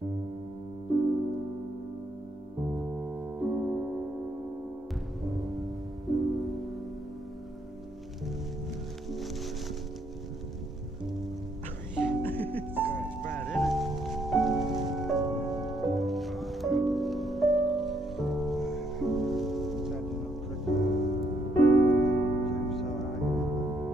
bad,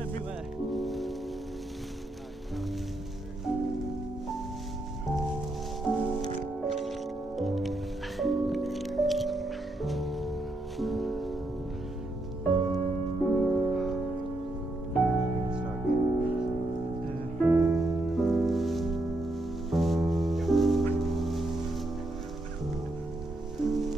everywhere.